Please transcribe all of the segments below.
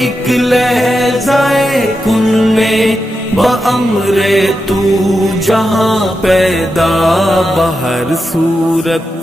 एक लहजाए कुन में बमरे तू जहाँ पैदा, बहर सूरत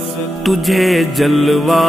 तुझे जलवा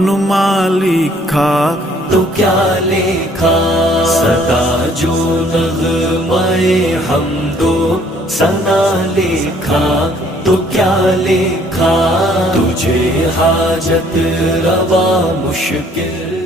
नुमा लिखा तो क्या लेखा? सदा जो नगमाए हम दो, सना लेखा। तो क्या लेखा? तुझे हाजत रवा मुश्किल।